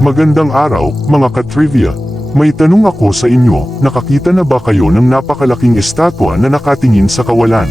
Magandang araw, mga katrivia. May tanong ako sa inyo, nakakita na ba kayo ng napakalaking estatwa na nakatingin sa kawalan?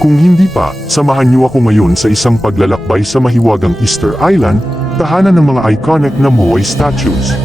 Kung hindi pa, samahan niyo ako ngayon sa isang paglalakbay sa mahiwagang Easter Island, tahanan ng mga iconic na Moai statues.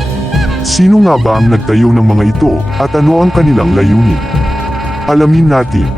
Sino nga ba ang nagtayo ng mga ito at ano ang kanilang layunin? Alamin natin.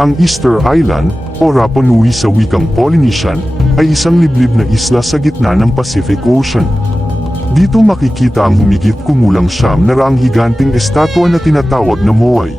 Ang Easter Island, o Rapa Nui sa wikang Polynesian, ay isang liblib na isla sa gitna ng Pacific Ocean. Dito makikita ang humigit kumulang siyam na raang higanting estatwa na tinatawag na Moai.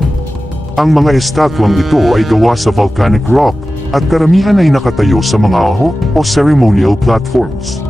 Ang mga estatwang ito ay gawa sa volcanic rock, at karamihan ay nakatayo sa mga aho o ceremonial platforms.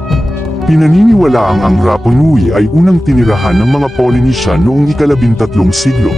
Pinaniniwalaang ang Rapa Nui ay unang tinirahan ng mga Polynesian noong ikalabintatlong siglo.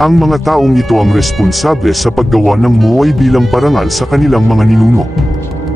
Ang mga taong ito ang responsable sa paggawa ng Moai bilang parangal sa kanilang mga ninuno.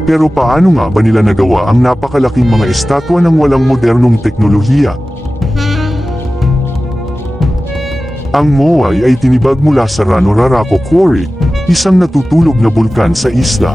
Pero paano nga ba nila nagawa ang napakalaking mga estatwa ng walang modernong teknolohiya? Ang Moai ay tinibag mula sa Rano Raraco Quarry, isang natutulog na bulkan sa isla.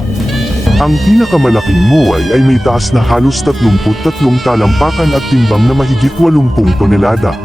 Ang pinakamalaking Moai ay may taas na halos 33 talampakan at timbang na mahigit 80 tonelada.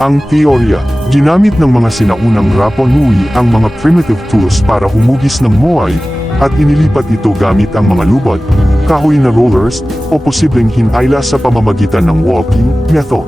Ang teorya, ginamit ng mga sinaunang Rapa Nui ang mga primitive tools para humugis ng Moai, at inilipat ito gamit ang mga lubad, kahoy na rollers, o posibleng hinayla sa pamamagitan ng walking method.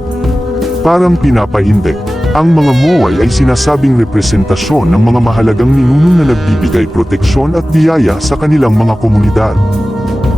Parang pinapahindik, ang mga Moai ay sinasabing representasyon ng mga mahalagang ninuno na nagbibigay proteksyon at biyaya sa kanilang mga komunidad.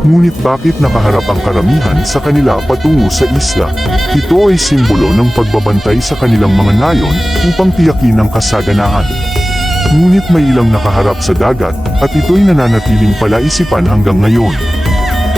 Ngunit bakit nakaharap ang karamihan sa kanila patungo sa isla? Ito ay simbolo ng pagbabantay sa kanilang mga nayon upang tiyakin ang kasaganaan. Ngunit may ilang nakaharap sa dagat at ito'y nananatiling palaisipan hanggang ngayon.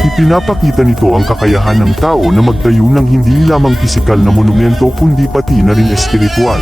Ipinapakita nito ang kakayahan ng tao na magtayo ng hindi lamang pisikal na monumento kundi pati na rin espiritual.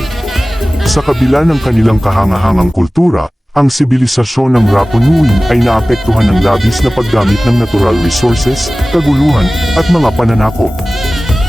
Sa kabila ng kanilang kahangahangang kultura, ang sibilisasyon ng Rapa Nui ay naapektuhan ng labis na paggamit ng natural resources, kaguluhan, at mga pananakop.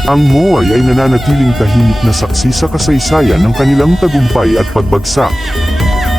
Ang Moai ay nananatiling tahimik na saksi sa kasaysayan ng kanilang tagumpay at pagbagsak.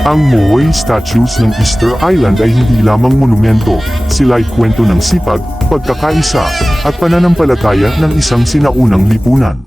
Ang Moai statues ng Easter Island ay hindi lamang monumento, sila ay kwento ng sipag, pagkakaisa, at pananampalataya ng isang sinaunang lipunan.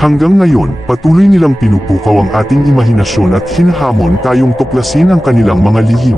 Hanggang ngayon, patuloy nilang pinupukaw ang ating imahinasyon at hinahamon tayong tuklasin ang kanilang mga lihim.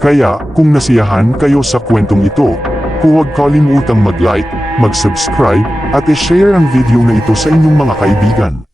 Kaya, kung nasiyahan kayo sa kwentong ito, huwag kalimutang mag-like, mag-subscribe, at i-share ang video na ito sa inyong mga kaibigan.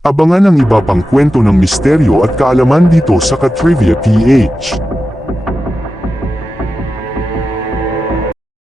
Abangan ang iba pang kwento ng misteryo at kaalaman dito sa Katrivia PH.